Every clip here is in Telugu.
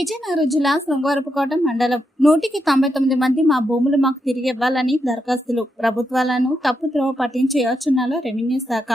జిల్లా శృంగవరపుకోట మండలం. నూటికి తొంభై తొమ్మిది మంది మా భూములు మాకు తిరిగి ఇవ్వాలని దరఖాస్తులు ప్రభుత్వాలను తప్పుద్రోవ పట్టించే యోచనలో రెవెన్యూ శాఖ.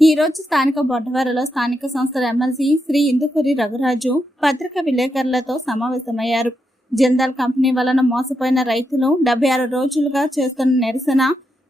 ఈ రోజు స్థానిక బొడ్డవరలో స్థానిక సంస్థల ఎమ్మెల్సీ శ్రీ ఇందుకూరి రఘురాజు పత్రిక విలేకరులతో సమావేశమయ్యారు. జిందాల్ కంపెనీ వలన మోసపోయిన రైతులు డెబ్బై ఆరు రోజులుగా చేస్తున్న నిరసన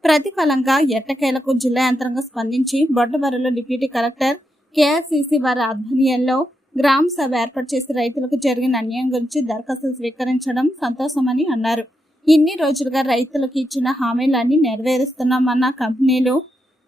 ప్రతిఫలంగా ఎట్టకేలకు జిల్లా యంత్రంగా స్పందించి బొడ్డవరలో డిప్యూటీ కలెక్టర్ కేఆర్సీసీ వారి ఆధ్వర్యంలో గ్రామ సభ ఏర్పాటు చేసి రైతులకు జరిగిన అన్యాయం గురించి దరఖాస్తు స్వీకరించడం సంతోషమని అన్నారు. ఇన్ని రోజులుగా రైతులకు ఇచ్చిన హామీలన్నీ నెరవేరుస్తున్నామన్న కంపెనీలు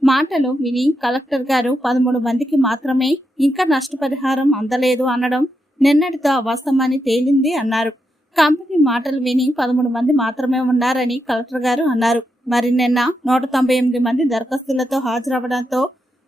మాటలు విని కలెక్టర్ గారు పదమూడు మందికి మాత్రమే ఇంకా నష్టపరిహారం అందలేదు అనడం నిన్నటితో అవాస్తవమని తేలింది అన్నారు. కంపెనీ మాటలు విని పదమూడు మంది మాత్రమే ఉన్నారని కలెక్టర్ గారు అన్నారు. మరి నిన్న నూట తొంభై ఎనిమిది మంది దరఖాస్తులతో హాజరవడంతో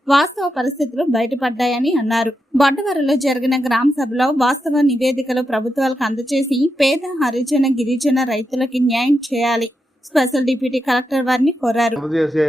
వాస్తవ పరిస్థితులు బయటపడ్డాయని అన్నారు. బొడ్డవరలో జరిగిన గ్రామ సభలో వాస్తవ నివేదికలు ప్రభుత్వాలకు అందజేసి పేద హరిజన గిరిజన రైతులకి న్యాయం చేయాలి. స్పెషల్ డిప్యూటీ కలెక్టర్ వారిని కోరారు. చేసే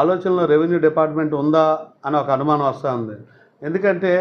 ఆలోచనలో రెవెన్యూ డిపార్ట్మెంట్ ఉందా అని ఒక అనుమానం వస్తూ ఉంది. ఎందుకంటే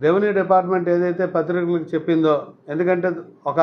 రెవెన్యూ డిపార్ట్మెంట్ ఏదైతే పత్రికలకు చెప్పిందో ఎందుకంటే ఒక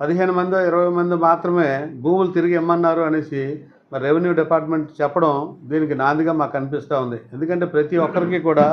పదిహేను మందో ఇరవై మంది మాత్రమే భూములు తిరిగి ఇమ్మన్నారు అనేసి మరి రెవెన్యూ డిపార్ట్మెంట్ చెప్పడం దీనికి నాందిగా మాకు అనిపిస్తూ ఉంది. ఎందుకంటే ప్రతి ఒక్కరికి కూడా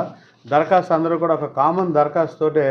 దరఖాస్తు అందరూ కూడా ఒక కామన్ దరఖాస్తుతోటే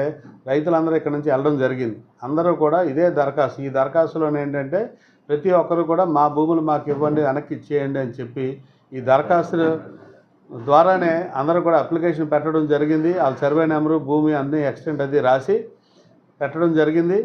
రైతులందరూ ఇక్కడ నుంచి వెళ్ళడం జరిగింది. అందరూ కూడా ఇదే దరఖాస్తు. ఈ దరఖాస్తులో ఏంటంటే ప్రతి ఒక్కరు కూడా మా భూములు మాకు ఇవ్వండి వెనక్కి ఇచ్చేయండి అని చెప్పి ఈ దరఖాస్తు ద్వారానే అందరూ కూడా అప్లికేషన్ పెట్టడం జరిగింది. వాళ్ళ సర్వే నెంబరు భూమి అన్ని ఎక్స్టెంట్ అది రాసి పెట్టడం జరిగింది.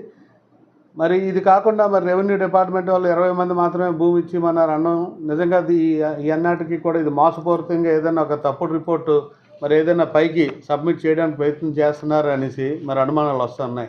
మరి ఇది కాకుండా మరి రెవెన్యూ డిపార్ట్మెంట్ వాళ్ళు ఇరవై మంది మాత్రమే భూమి ఇచ్చిమన్నారు అన్నం నిజంగా ఈ- ఈ కూడా ఇది మోసపూరితంగా ఏదైనా ఒక తప్పుడు రిపోర్టు మరి ఏదైనా పైకి సబ్మిట్ చేయడానికి ప్రయత్నం చేస్తున్నారు అనేసి మరి అనుమానాలు వస్తున్నాయి.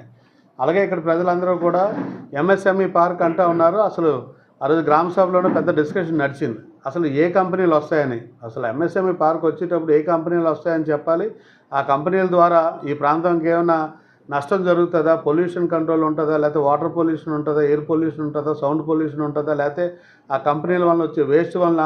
అలాగే ఇక్కడ ప్రజలందరూ కూడా ఎంఎస్ఎంఈ పార్క్ అంటూ ఉన్నారు. అసలు ఆ రోజు గ్రామ సభలోనే పెద్ద డిస్కషన్ నడిచింది. అసలు ఏ కంపెనీలు వస్తాయని? అసలు ఎంఎస్ఎంఈ పార్క్ వచ్చేటప్పుడు ఏ కంపెనీలు వస్తాయని చెప్పాలి? ఆ కంపెనీల ద్వారా ఈ ప్రాంతానికి ఏమైనా నష్టం జరుగుతుందా? పొల్యూషన్ కంట్రోల్ ఉంటుందా? లేకపోతే వాటర్ పొల్యూషన్ ఉంటుందా? ఎయిర్ పొల్యూషన్ ఉంటుందా? సౌండ్ పొల్యూషన్ ఉంటుందా? లేకపోతే ఆ కంపెనీల వల్ల వచ్చే వేస్ట్ వలన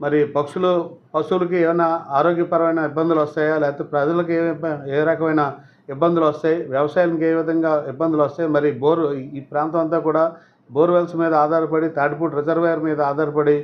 మరి పక్షులు పశువులకి ఏమైనా ఆరోగ్యపరమైన ఇబ్బందులు వస్తాయా? లేకపోతే ప్రజలకు ఏ ఏ రకమైన ఇబ్బందులు వస్తాయి? వ్యవసాయానికి ఏ విధంగా ఇబ్బందులు వస్తాయి? మరి బోరు ఈ ప్రాంతం అంతా కూడా బోర్వెల్స్ మీద ఆధారపడి తాటిపూడి రిజర్వాయర్ మీద ఆధారపడి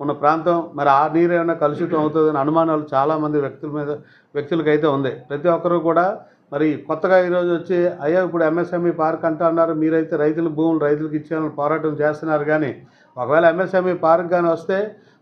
ఉన్న ప్రాంతం మరి ఆ నీరు ఏమైనా కలుషితం అవుతుందని అనుమానాలు చాలామంది వ్యక్తుల మీద వ్యక్తులకైతే ఉంది. ప్రతి ఒక్కరూ కూడా మరి కొత్తగా ఈరోజు వచ్చి అయ్యో ఇప్పుడు ఎంఎస్ఎంఈ పార్క్ అంటూ అన్నారు. మీరైతే రైతుల భూములు రైతులకు ఇచ్చేయాలని పోరాటం చేస్తున్నారు కానీ ఒకవేళ ఎంఎస్ఎంఈ పార్క్ కానీ వస్తే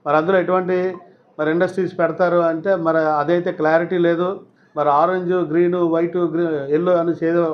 మరి అందులో ఎటువంటి మరి ఇండస్ట్రీస్ పెడతారు అంటే మరి అదైతే క్లారిటీ లేదు. మరి orange green white green yellow అనేసి ఏదో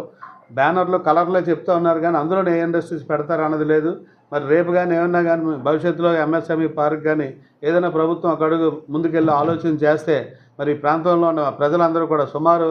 బ్యానర్లో కలర్లో చెప్తా ఉన్నారు కానీ అందులో ఏ ఇండస్ట్రీస్ పెడతారు అన్నది లేదు. మరి రేపు కానీ ఏమన్నా కానీ భవిష్యత్తులో ఎంఎస్ఎంఈ పార్క్ కానీ ఏదైనా ప్రభుత్వం ఒక అడుగు ముందుకెళ్ళి ఆలోచన చేస్తే మరి ఈ ప్రాంతంలో ఉన్న ప్రజలందరూ కూడా సుమారు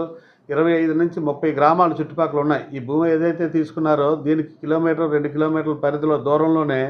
ఇరవై ఐదు నుంచి ముప్పై గ్రామాలు చుట్టుపక్కల ఉన్నాయి. ఈ భూమి ఏదైతే తీసుకున్నారో దీనికి కిలోమీటర్ రెండు కిలోమీటర్ల పరిధిలో దూరంలోనే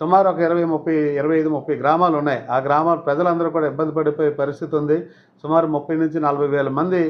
సుమారు ఒక ఇరవై ముప్పై ఇరవై ఐదు ముప్పై గ్రామాలు ఉన్నాయి. ఆ గ్రామాల ప్రజలందరూ కూడా ఇబ్బంది పడిపోయే పరిస్థితి ఉంది. సుమారు ముప్పై నుంచి నలభై వేల మంది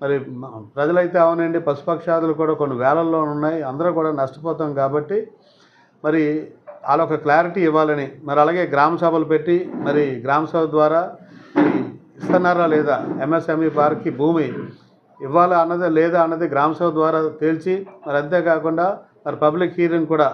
మరి ప్రజలైతే అవునండి. పశుపక్షాదులు కూడా కొన్ని వేలల్లో ఉన్నాయి. అందరూ కూడా నష్టపోతాం కాబట్టి మరి వాళ్ళొక క్లారిటీ ఇవ్వాలని మరి అలాగే గ్రామ సభలు పెట్టి మరి గ్రామ సభ ద్వారా ఇస్తున్నారా లేదా? ఎంఎస్ఎంఈ పార్క్కి భూమి ఇవ్వాలా అన్నది లేదా అన్నది గ్రామసభ ద్వారా తేల్చి మరి అంతేకాకుండా మరి పబ్లిక్ హీరింగ్ కూడా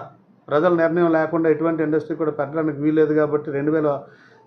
ప్రజల నిర్ణయం లేకుండా ఎటువంటి ఇండస్ట్రీ కూడా పెట్టడానికి వీల్లేదు కాబట్టి రెండు వేల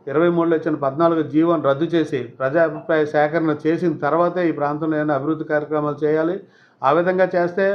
ఇరవై మూడులో ఇచ్చిన పద్నాలుగు జీవోను రద్దు చేసి ప్రజాభిప్రాయ సేకరణ చేసిన తర్వాతే ఈ ప్రాంతంలో ఏమైనా అభివృద్ధి కార్యక్రమాలు చేయాలి. ఆ విధంగా చేస్తే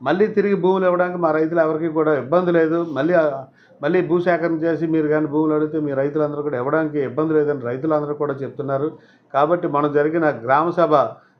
మళ్ళీ తిరిగి భూములు ఇవ్వడానికి మా రైతులు ఎవరికి కూడా ఇబ్బంది లేదు. మళ్ళీ మళ్ళీ మళ్ళీ భూసేకరణ చేసి మీరు కానీ భూములు అడిగితే మీ రైతులందరూ కూడా ఇవ్వడానికి ఇబ్బంది లేదని రైతులందరూ కూడా చెప్తున్నారు. కాబట్టి మనం జరిగిన గ్రామ సభ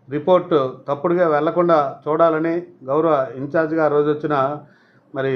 రిపోర్టు తప్పుడుగా వెళ్ళకుండా చూడాలని గౌరవ ఇన్ఛార్జ్గా రోజు వచ్చిన మరి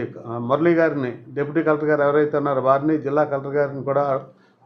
మురళీ గారిని డిప్యూటీ కలెక్టర్ గారు ఎవరైతే ఉన్నారో వారిని జిల్లా కలెక్టర్ గారిని కూడా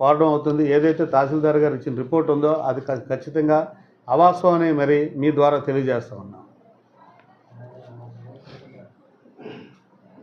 కోరడం అవుతుంది. ఏదైతే తహసీల్దార్ గారు ఇచ్చిన రిపోర్ట్ ఉందో అది ఖచ్చితంగా అవాస్తవం అని మరి మీ ద్వారా తెలియజేస్తా ఉన్నాం.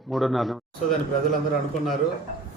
మూడున్నర వస్తుందని ప్రజలందరూ అనుకున్నారు.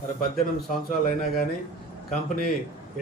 మరి పద్దెనిమిది సంవత్సరాలు అయినా కానీ కంపెనీ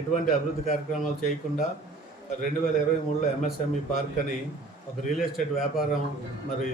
ఎటువంటి అభివృద్ధి కార్యక్రమాలు చేయకుండా రెండు వేల ఇరవై మూడులో ఎంఎస్ఎంఈ పార్క్ అని ఒక రియల్ ఎస్టేట్ వ్యాపారం మరి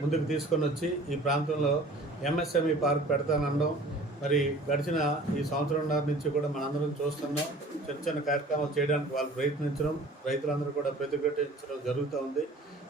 ముందుకు తీసుకొని వచ్చి ఈ ప్రాంతంలో ఎంఎస్ఎంఈ పార్క్ పెడతానడం మరి గడిచిన ఈ సంవత్సరంన్నర నుంచి కూడా మనందరం చూస్తున్నాం. చిన్న చిన్న కార్యక్రమాలు చేయడానికి వాళ్ళు ప్రయత్నించడం రైతులందరూ కూడా ప్రతిఘటించడం జరుగుతూ ఉంది.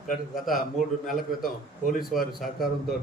గత గత మూడు నెలల క్రితం పోలీసు వారి సహకారంతో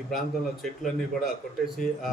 ఈ ప్రాంతంలో చెట్లన్నీ కూడా కొట్టేసి ఆ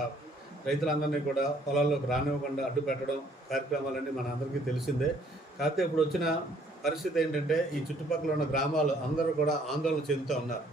రైతులందరినీ కూడా పొలాల్లోకి రానివ్వకుండా అడ్డు పెట్టడం కార్యక్రమాలన్నీ మన అందరికీ తెలిసిందే. కాకపోతే ఇప్పుడు వచ్చిన పరిస్థితి ఏంటంటే ఈ చుట్టుపక్కల ఉన్న గ్రామాలు అందరూ కూడా ఆందోళన చెందుతూ ఉన్నారు.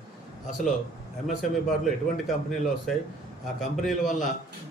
అసలు ఎంఎస్ఎంఈ పాటలు ఎటువంటి కంపెనీలు వస్తాయి? ఆ కంపెనీల వల్ల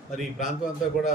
మరి ఈ ప్రాంతం అంతా కూడా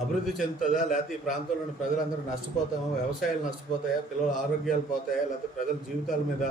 అభివృద్ధి చెందుతుందా? లేకపోతే ఈ ప్రాంతంలోని ప్రజలందరూ నష్టపోతామో? వ్యవసాయాలు నష్టపోతాయా? పిల్లల ఆరోగ్యాలు పోతాయా? లేకపోతే ప్రజల జీవితాల మీద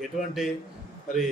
ఎటువంటి మరి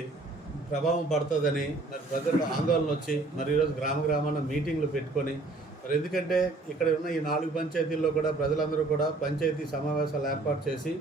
ప్రభావం పడుతుందని మరి ప్రజల్లో ఆందోళన వచ్చి మరి ఈరోజు గ్రామ గ్రామాన మీటింగ్లు పెట్టుకొని మరి ఎందుకంటే ఇక్కడ ఉన్న ఈ నాలుగు పంచాయతీల్లో కూడా ప్రజలందరూ కూడా పంచాయతీ సమావేశాలు ఏర్పాటు చేసి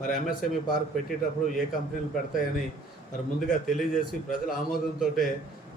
మరి ఎంఎస్ఎంఈ పార్క్ పెట్టేటప్పుడు ఏ కంపెనీలు పెడతాయని మరి ముందుగా తెలియజేసి ప్రజల ఆమోదంతో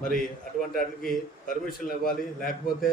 మరి అటువంటి వాటికి పర్మిషన్లు ఇవ్వాలి. లేకపోతే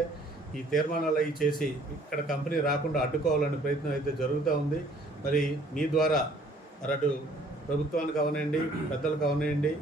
ఈ తీర్మానాలు అవి చేసి ఇక్కడ కంపెనీ రాకుండా అడ్డుకోవాలనే ప్రయత్నం అయితే జరుగుతూ ఉంది. మరి మీ ద్వారా మరి అటు ప్రభుత్వానికి అవనండి పెద్దలకు అవనండి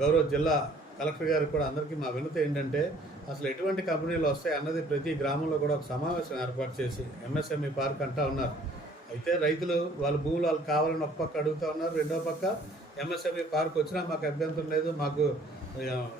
గౌరవ జిల్లా కలెక్టర్ గారికి కూడా అందరికీ మా వినతి ఏంటంటే అసలు ఎటువంటి కంపెనీలు వస్తాయి అన్నది ప్రతి గ్రామంలో కూడా ఒక సమావేశం ఏర్పాటు చేసి ఎంఎస్ఎంఈ పార్క్ అంటా ఉన్నారు. అయితే రైతులు వాళ్ళ భూములు వాళ్ళకి కావాలని ఒక పక్క అడుగుతా ఉన్నారు. రెండో పక్క ఎంఎస్ఎంఈ పార్క్ వచ్చినా మాకు అభ్యంతరం లేదు. మాకు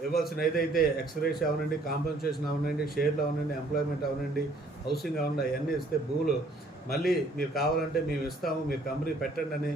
ఇవ్వాల్సిన ఏదైతే ఎక్స్రేస్ అవనండి కాంపెన్సేషన్ అవనండి షేర్లు అవనండి ఎంప్లాయ్మెంట్ అవనండి హౌసింగ్ అవనండి అవన్నీ ఇస్తే భూములు మళ్ళీ మీరు కావాలంటే మేము ఇస్తాము మీరు కంపెనీ పెట్టండి అని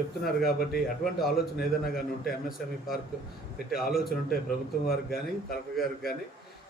చెప్తున్నారు కాబట్టి అటువంటి ఆలోచన ఏదైనా కానీ ఉంటే ఎంఎస్ఎంఈ పార్క్ పెట్టే ఆలోచన ఉంటే ప్రభుత్వం వారికి కానీ కలెక్టర్ గారికి కానీ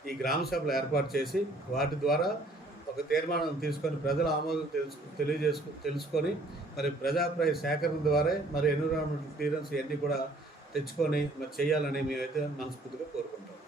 ఈ గ్రామ సభలు ఏర్పాటు చేసి వాటి ద్వారా ఒక తీర్మానం తీసుకొని ప్రజల ఆమోదం తెలుసు తెలియజేసుకు తెలుసుకొని మరి ప్రజాప్రాయ సేకరణ ద్వారా మరి ఎన్విరాన్మెంటల్ క్లియరెన్స్ ఇవన్నీ కూడా తెచ్చుకొని మరి చేయాలని మేమైతే మనస్ఫూర్తిగా కోరుకుంటాం.